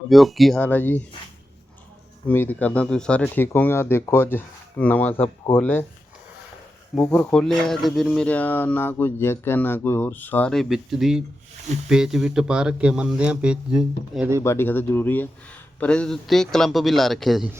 ਬਿਓ ਕੀ ਹਾਲ ਹੈ ਜੀ? ਉਮੀਦ ਕਰਦਾ ਤੁਸੀਂ ਸਾਰੇ ਠੀਕ ਹੋਗੇ ਆ ਦੇਖੋ ਅੱਜ ਨਵਾਂ ਸਭ ਖੋਲੇ ਬੂਫਰ ਖੋਲਿਆ ਹੈ ਤੇ ਵੀਰ ਮੇਰਾ ਨਾ ਕੋਈ ਜੈਕ ਹੈ, ਨਾ ਕੋਈ ਹੋਰ। ਸਾਰੇ ਵਿੱਚ ਦੀ ਪੇਚ ਵੀ ਟਪਾ ਰੱਖੇ ਮੰਨਦੇ ਆ ਪੇਚ ਇਹਦੇ ਬਾਡੀ ਖਾਤਰ ਜ਼ਰੂਰੀ ਹੈ। ਪਰ ਇਹਦੇ ਉੱਤੇ ਕਲੰਪ ਵੀ ਲਾ ਰੱਖਿਆ ਸੀ।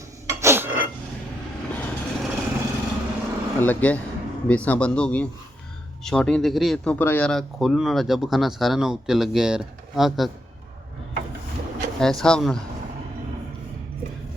ਆਹ ਲੱਗਿਆ ਬੇਸਾਂ ਬੰਦ ਹੋ ਗਈਆਂ। ਸ਼ਾਰਟਿੰਗ ਦਿਖ ਰਹੀ ਇੱਥੋਂ, ਪਰ ਯਾਰ ਖੋਲਣ ਵਾਲਾ ਜੱਬ ਖਾਨਾ ਸਾਰਿਆਂ ਨਾਲ ਉੱਤੇ ਲੱਗਿਆ ਯਾਰ। ਆਹ ਇਸ ਹਿਸਾਬ ਨਾਲ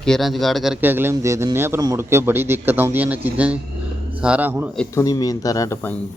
ਕੇਰਾਂ ਜਗਾੜ ਕਰਕੇ ਅਗਲੇ ਨੂੰ ਦੇ ਦਿੰਨੇ ਆ, ਪਰ ਮੁੜ ਕੇ ਬੜੀ ਦਿੱਕਤ ਆਉਂਦੀ ਇਹਨਾਂ ਚੀਜ਼ਾਂ 'ਚ। ਸਾਰਾ ਹੁਣ ਇੱਥੋਂ ਦੀ ਮੇਨ ਤਾਰਾਂ ਟਪਾਈਆਂ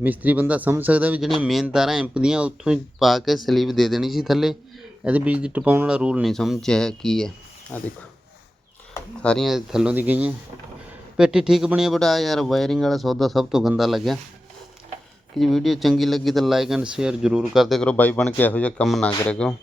ਮਿਸਤਰੀ ਬੰਦਾ ਸਮਝ ਸਕਦਾ ਵੀ ਜਿਹੜੀਆਂ ਮੇਨ ਤਾਰਾਂ ਐਂਪ ਦੀਆਂ, ਉੱਥੋਂ ਹੀ ਪਾ ਕੇ ਸਲੀਵ ਦੇ ਦੇਣੀ ਸੀ ਥੱਲੇ। ਇਹਦੇ ਬਿਜਲੀ ਟਪਾਉਣ ਵਾਲਾ ਰੂਲ ਨਹੀਂ ਸਮਝ ਆਇਆ ਕੀ ਹੈ ਆ ਦੇਖੋ। ਸਾਰੀਆਂ ਥੱਲੋਂ ਦੀ ਗਈਆਂ। ਪੇਟੀ ਠੀਕ ਬਣੀ ਬਟ ਆ ਯਾਰ ਵਾਇਰਿੰਗ ਵਾਲਾ ਸੌਦਾ ਸਭ ਤੋਂ ਗੰਦਾ ਲੱਗਿਆ। ਕਿ ਜੇ ਵੀਡੀਓ ਚੰਗੀ ਲੱਗੀ ਤਾਂ ਲਾਈਕ ਐਂਡ ਸ਼ੇਅਰ ਜ਼ਰੂਰ ਕਰਦੇ ਕਰੋ। ਬਾਈ ਬਣ ਕੇ ਇਹੋ ਜਿਹਾ ਕੰਮ ਨਾ ਕਰਿਆ ਕਰੋ।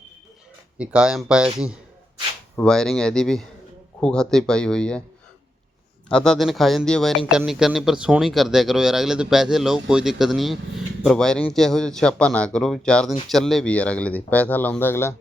ਇੱਕ ਕਾਇਮ ਪਾਇਆ ਸੀ ਵਾਇਰਿੰਗ ਇਹਦੀ ਵੀ, ਖੂਹ ਖਾਤੇ ਪਾਈ ਹੋਈ ਹੈ। ਅੱਧਾ ਦਿਨ ਖਾ ਜਾਂਦੀ ਹੈ ਵਾਇਰਿੰਗ ਕਰਨੀ ਕਰਨੀ, ਪਰ ਸੋਹਣੀ ਕਰ ਦਿਆ ਕਰੋ ਯਾਰ। ਅਗਲੇ ਦੇ ਪੈਸੇ ਲਓ, ਕੋਈ ਦਿੱਕਤ ਨਹੀਂ ਹੈ। ਪਰ ਵਾਇਰਿੰਗ 'ਚ ਇਹੋ ਜਿਹਾ ਛਾਪਾ ਨਾ ਕਰੋ ਚਾਰ ਦਿਨ ਚੱਲੇ ਵੀ ਯਾਰ ਅਗਲੇ ਦੇ। ਪੈਸਾ ਲਾਉਂਦਾ ਅਗਲਾ।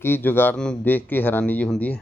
ਕੀ ਜੁਗਾੜ ਨੂੰ ਦੇਖ ਕੇ ਹੈਰਾਨੀ ਜੀ ਹੁੰਦੀ ਹੈ।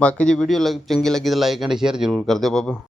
ਬਾਕੀ ਜੀ ਵੀਡੀਓ ਲੱਗ ਚੰਗੀ ਲੱਗੀ ਤਾਂ ਲਾਈਕ ਐਂਡ ਸ਼ੇਅਰ ਜ਼ਰੂਰ ਕਰ ਦਿਓ ਬਾਬਾ।